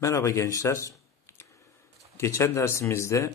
Merhaba gençler. Geçen dersimizde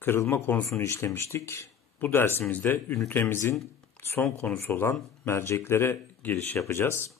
kırılma konusunu işlemiştik. Bu dersimizde ünitemizin son konusu olan merceklere giriş yapacağız.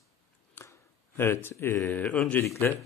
Evet, e, öncelikle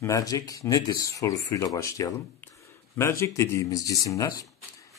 mercek nedir sorusuyla başlayalım. Mercek dediğimiz cisimler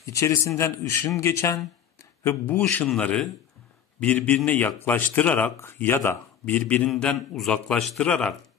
içerisinden ışın geçen ve bu ışınları birbirine yaklaştırarak ya da birbirinden uzaklaştırarak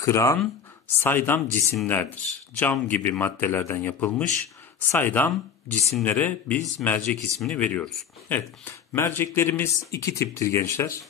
kıran saydam cisimlerdir. Cam gibi maddelerden yapılmış saydam cisimlere biz mercek ismini veriyoruz. Evet, merceklerimiz iki tiptir gençler.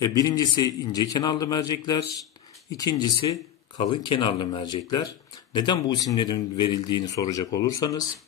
E, birincisi ince kenarlı mercekler, ikincisi kalın kenarlı mercekler. Neden bu isimlerin verildiğini soracak olursanız,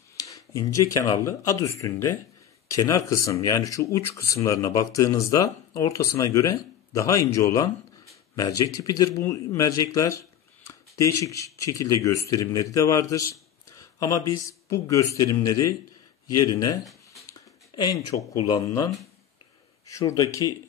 ince kenarlı ad üstünde kenar kısım yani şu uç kısımlarına baktığınızda ortasına göre daha ince olan mercek tipidir bu mercekler. Değişik şekilde gösterimleri de vardır. Ama biz bu gösterimleri yerine en çok kullanılan şuradaki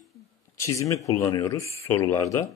çizimi kullanıyoruz sorularda.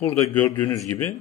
Burada gördüğünüz gibi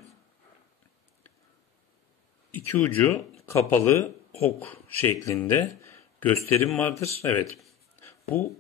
iki ucu kapalı ok şeklinde gösterim vardır. Evet. Bu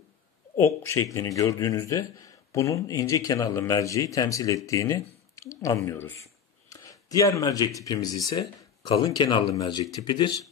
ok şeklini gördüğünüzde bunun ince kenarlı merceği temsil ettiğini anlıyoruz. Diğer mercek tipimiz ise kalın kenarlı mercek tipidir.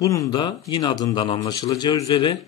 Bunun da yine adından anlaşılacağı üzere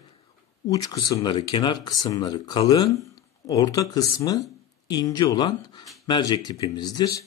uç kısımları, kenar kısımları kalın, orta kısmı ince olan mercek tipimizdir.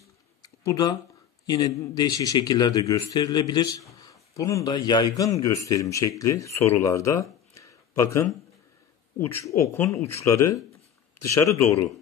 Bu da yine değişik şekillerde gösterilebilir. Bunun da yaygın gösterim şekli sorularda bakın uç okun uçları dışarı doğru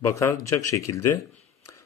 bakacak şekilde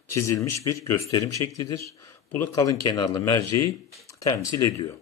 çizilmiş bir gösterim şeklidir. Bu da kalın kenarlı merceği temsil ediyor.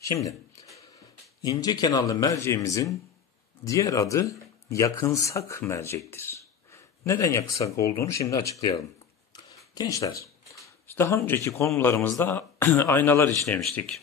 Şimdi ince kenarlı merceğimizin diğer adı yakınsak mercektir. Neden yakınsak olduğunu şimdi açıklayalım. Gençler, daha önceki konularımızda aynalar işlemiştik.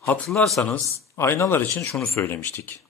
Hatırlarsanız aynalar için şunu söylemiştik.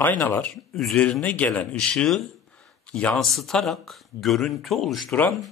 Aynalar üzerine gelen ışığı yansıtarak görüntü oluşturan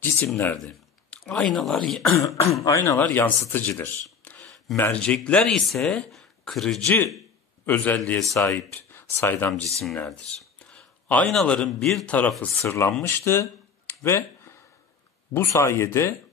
cisimlerdi. Aynalar aynalar yansıtıcıdır. Mercekler ise kırıcı özelliğe sahip saydam cisimlerdir. Aynaların bir tarafı sırlanmıştı ve bu sayede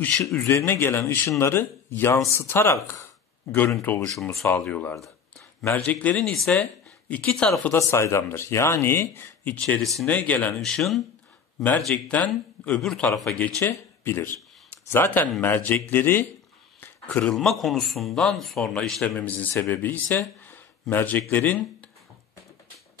ışı üzerine gelen ışınları yansıtarak görüntü oluşumu sağlıyorlardı. Merceklerin ise iki tarafı da saydamdır. Yani içerisine gelen ışın mercekten öbür tarafa geçebilir. Zaten mercekleri kırılma konusundan sonra işlememizin sebebi ise merceklerin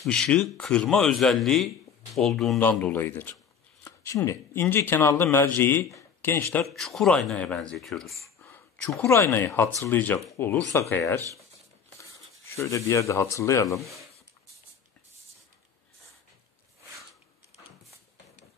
ışığı kırma özelliği olduğundan dolayıdır. Şimdi ince kenarlı merceği gençler çukur aynaya benzetiyoruz. Çukur aynayı hatırlayacak olursak eğer şöyle bir yerde hatırlayalım.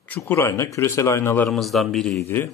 Çukur ayna küresel aynalarımızdan biriydi.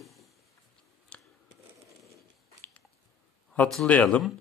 Hatırlayalım.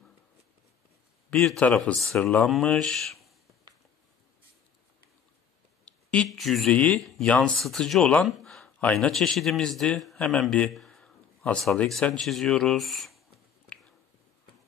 Bir tarafı sırlanmış. İç yüzeyi yansıtıcı olan ayna çeşidimizdi. Hemen bir asal eksen çiziyoruz.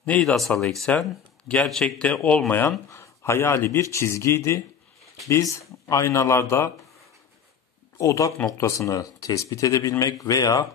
Neydi asal eksen? Gerçekte olmayan hayali bir çizgiydi. Biz aynalarda odak noktasını tespit edebilmek veya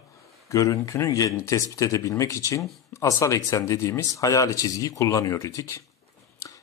görüntünün yerini tespit edebilmek için asal eksen dediğimiz hayali çizgiyi kullanıyor idik.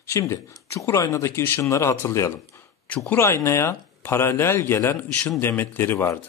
Şimdi çukur aynadaki ışınları hatırlayalım. Çukur aynaya paralel gelen ışın demetleri vardı.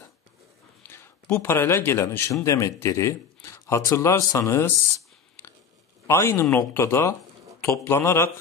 Bu paralel gelen ışın demetleri hatırlarsanız aynı noktada toplanarak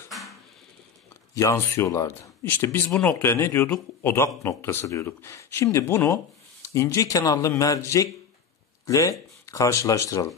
yansıyorlardı. İşte biz bu noktaya ne diyorduk? Odak noktası diyorduk. Şimdi bunu ince kenarlı mercekle karşılaştıralım.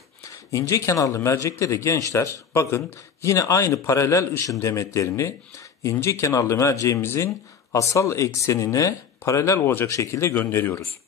İnce kenarlı mercekte de gençler bakın yine aynı paralel ışın demetlerini ince kenarlı merceğimizin asal eksenine paralel olacak şekilde gönderiyoruz.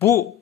Bu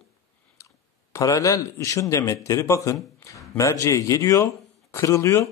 paralel ışın demetleri bakın merceğe geliyor, kırılıyor.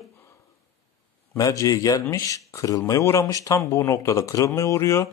Merceğe gelmiş, kırılmaya uğramış. Tam bu noktada kırılmaya uğruyor.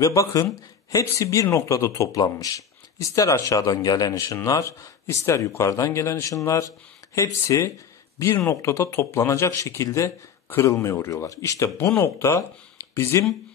Ve bakın hepsi bir noktada toplanmış. İster aşağıdan gelen ışınlar, ister yukarıdan gelen ışınlar hepsi bir noktada toplanacak şekilde kırılmaya uğruyorlar. İşte bu nokta bizim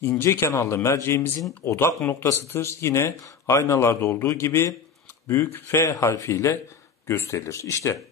ince kenarlı merceğimizin odak noktasıdır. Yine aynalarda olduğu gibi büyük F harfiyle gösterilir. İşte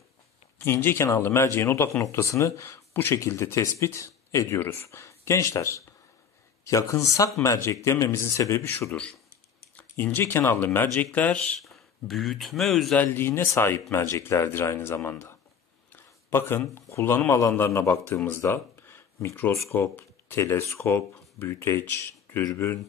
ince kenarlı merceğin odak noktasını bu şekilde tespit ediyoruz. Gençler, yakınsak mercek dememizin sebebi şudur. İnce kenarlı mercekler büyütme özelliğine sahip merceklerdir aynı zamanda. Bakın kullanım alanlarına baktığımızda mikroskop, teleskop, büyüteç, dürbün,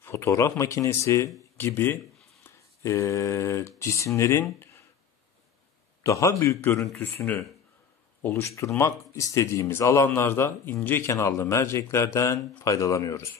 fotoğraf makinesi gibi e, cisimlerin daha büyük görüntüsünü oluşturmak istediğimiz alanlarda ince kenarlı merceklerden faydalanıyoruz.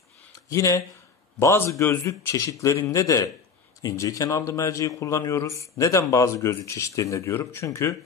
Yine bazı gözlük çeşitlerinde de ince kenarlı merceği kullanıyoruz. Neden bazı gözlük çeşitlerinde diyorum? Çünkü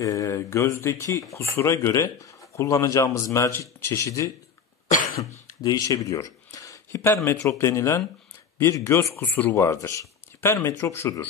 e, gözdeki kusura göre kullanacağımız mercek çeşidi değişebiliyor. Hipermetrop denilen bir göz kusuru vardır. Hipermetrop şudur.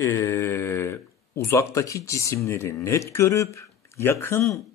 Ee, uzaktaki cisimleri net görüp yakın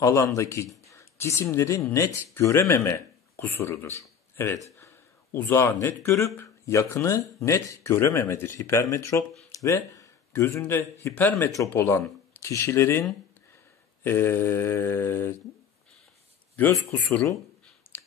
alandaki cisimleri net görememe kusurudur. Evet, uzağı net görüp yakını net görememedir hipermetrop ve gözünde hipermetrop olan kişilerin e, göz kusuru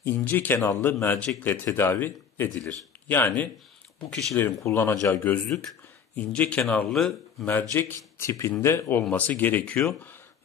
ince kenarlı mercekle tedavi edilir. Yani bu kişilerin kullanacağı gözlük ince kenarlı mercek tipinde olması gerekiyor.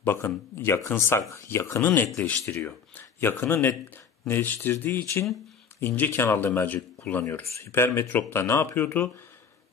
Bakın yakınsak yakını netleştiriyor. Yakını netleştirdiği için ince kenarlı mercek kullanıyoruz. Hipermetropta ne yapıyordu?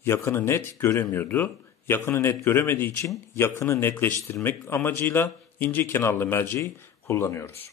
Yakını net göremiyordu. Yakını net göremediği için yakını netleştirmek amacıyla ince kenarlı merceği kullanıyoruz.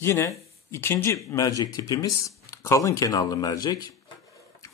Yine ikinci mercek tipimiz kalın kenarlı mercek.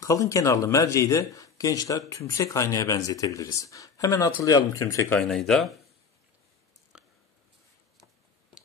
Kalın kenarlı merceği de gençler tümsek aynaya benzetebiliriz. Hemen hatırlayalım tümsek aynayı da.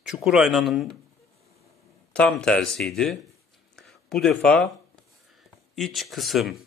Çukur aynanın tam tersiydi. Bu defa iç kısım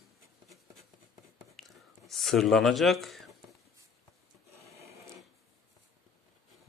sırlanacak.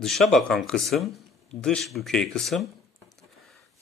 Dışa bakan kısım, dış bükey kısım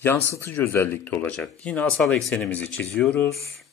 yansıtıcı özellikte olacak. Yine asal eksenimizi çiziyoruz.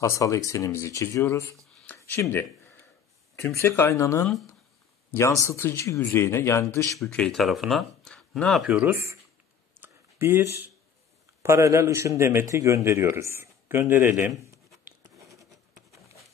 Asal eksenimizi çiziyoruz. Şimdi tümsek aynanın yansıtıcı yüzeyine yani dış bükey tarafına ne yapıyoruz? Bir paralel ışın demeti gönderiyoruz. Gönderelim.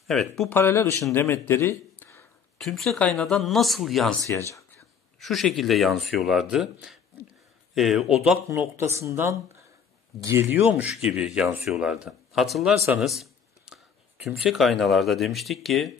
Evet bu paralel ışın demetleri tümsek aynada nasıl yansıyacak? Şu şekilde yansıyorlardı e, odak noktasından geliyormuş gibi yansıyorlardı. Hatırlarsanız tümsek aynalarda demiştik ki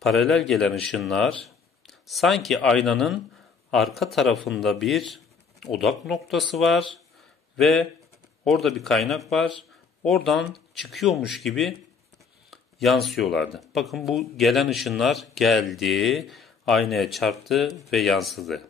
paralel gelen ışınlar sanki aynanın arka tarafında bir odak noktası var ve orada bir kaynak var. Oradan çıkıyormuş gibi yansıyorlardı. Bakın bu gelen ışınlar geldi, aynaya çarptı ve yansıdı.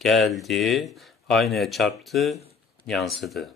Geldi, aynaya çarptı, yansıdı.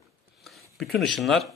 Bütün ışınlar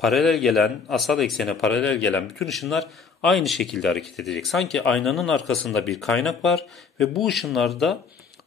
paralel gelen, asal eksene paralel gelen bütün ışınlar aynı şekilde hareket edecek. Sanki aynanın arkasında bir kaynak var ve bu ışınlar da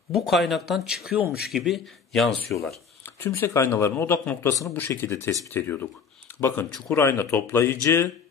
bu kaynaktan çıkıyormuş gibi yansıyorlar. Tümsek aynaların odak noktasını bu şekilde tespit ediyorduk. Bakın çukur ayna toplayıcı,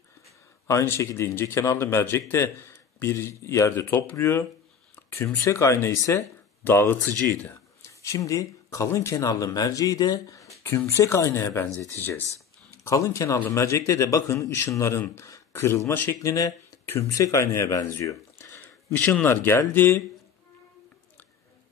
aynı şekilde ince kenarlı mercek de bir yerde topluyor. Tümsek ayna ise dağıtıcıydı. Şimdi kalın kenarlı merceği de tümsek aynaya benzeteceğiz. Kalın kenarlı mercekte de bakın ışınların kırılma şekline tümsek aynaya benziyor. Işınlar geldi.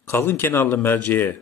Kalın kenarlı merceğe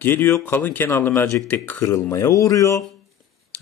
geliyor. Kalın kenarlı mercekte kırılmaya uğruyor.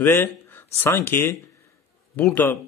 Ve sanki burada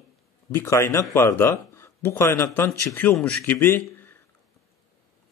bir kaynak var da bu kaynaktan çıkıyormuş gibi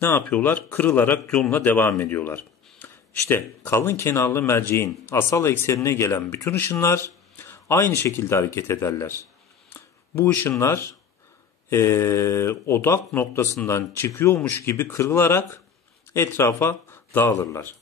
ne yapıyorlar? Kırılarak yoluna devam ediyorlar. İşte kalın kenarlı merceğin asal eksenine gelen bütün ışınlar aynı şekilde hareket ederler. Bu ışınlar e, odak noktasından çıkıyormuş gibi kırılarak etrafa dağılırlar.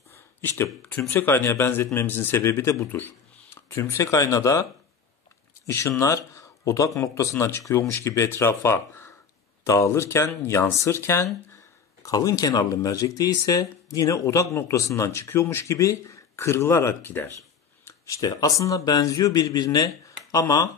İşte tümsek aynaya benzetmemizin sebebi de budur. Tümsek aynada ışınlar odak noktasından çıkıyormuş gibi etrafa dağılırken, yansırken kalın kenarlı mercekte ise yine odak noktasından çıkıyormuş gibi kırılarak gider. İşte aslında benziyor birbirine ama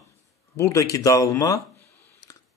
buradaki dağılma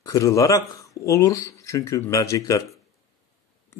kırılarak olur. Çünkü mercekler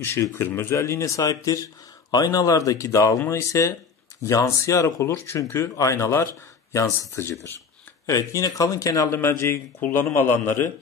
ışığı kırma özelliğine sahiptir. Aynalardaki dağılma ise yansıyarak olur çünkü aynalar yansıtıcıdır. Evet yine kalın kenarlı merceğin kullanım alanları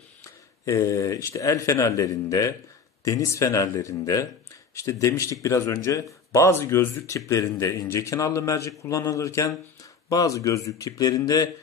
işte el fenerlerinde, deniz fenerlerinde, işte demiştik biraz önce bazı gözlük tiplerinde ince kenarlı mercek kullanılırken bazı gözlük tiplerinde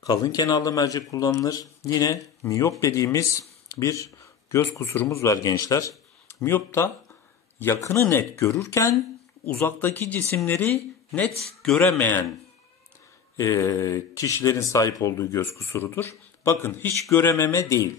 kalın kenarlı mercek kullanılır. Yine miyop dediğimiz bir göz kusurumuz var gençler. Miyop da yakını net görürken uzaktaki cisimleri net göremeyen e, kişilerin sahip olduğu göz kusurudur. Bakın hiç görememe değil.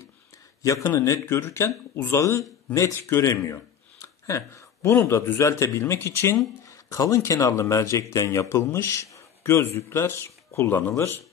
Yakını net görürken uzağı net göremiyor. Heh, bunu da düzeltebilmek için kalın kenarlı mercekten yapılmış gözlükler kullanılır.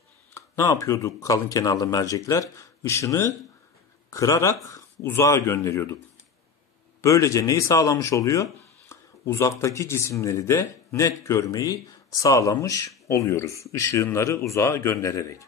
Ne yapıyorduk kalın kenarlı mercekler? Işını kırarak uzağa gönderiyorduk. Böylece neyi sağlamış oluyor? Uzaktaki cisimleri de net görmeyi sağlamış oluyoruz. Işığınları uzağa göndererek.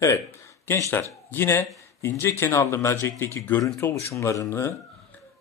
Evet gençler yine ince kenarlı mercekteki görüntü oluşumlarını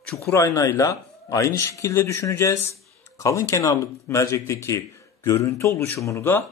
çukur aynayla aynı şekilde düşüneceğiz. Kalın kenarlı mercekteki görüntü oluşumunu da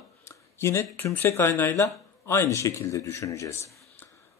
yine tümsek aynayla aynı şekilde düşüneceğiz.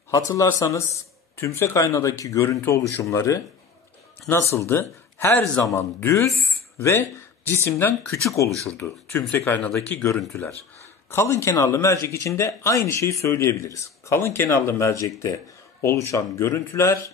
Hatırlarsanız tümsek aynadaki görüntü oluşumları nasıldı? Her zaman düz ve cisimden küçük oluşurdu tümsek aynadaki görüntüler. Kalın kenarlı mercek için de aynı şeyi söyleyebiliriz. Kalın kenarlı mercekte oluşan görüntüler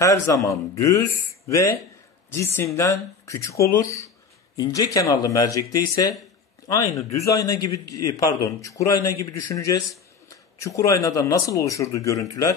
her zaman düz ve cisimden küçük olur. İnce kenarlı mercekte ise aynı düz ayna gibi e, pardon çukur ayna gibi düşüneceğiz. Çukur aynada nasıl oluşurdu görüntüler?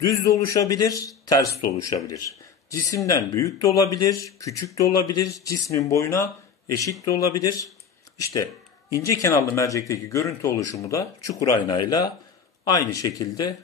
Düz de oluşabilir, ters de oluşabilir. Cisimden büyük de olabilir, küçük de olabilir, cismin boyuna eşit de olabilir. İşte ince kenarlı mercekteki görüntü oluşumu da çukur aynayla aynı şekilde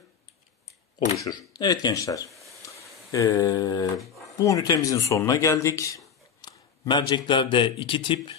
oluşur. Evet gençler, ee, bu ünitemizin sonuna geldik. Merceklerde iki tip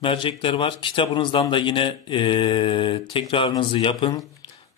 mercekler var. Kitabınızdan da yine e, tekrarınızı yapın,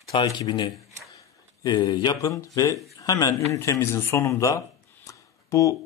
takibini e, yapın ve hemen ünitemizin sonunda bu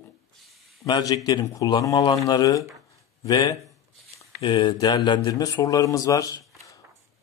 merceklerin kullanım alanları ve e, değerlendirme sorularımız var.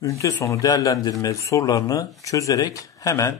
Ünite sonu değerlendirme sorularını çözerek hemen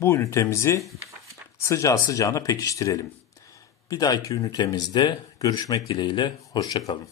bu ünitemizi sıcağı sıcağına pekiştirelim. Bir dahaki ünitemizde görüşmek dileğiyle. Hoşçakalın.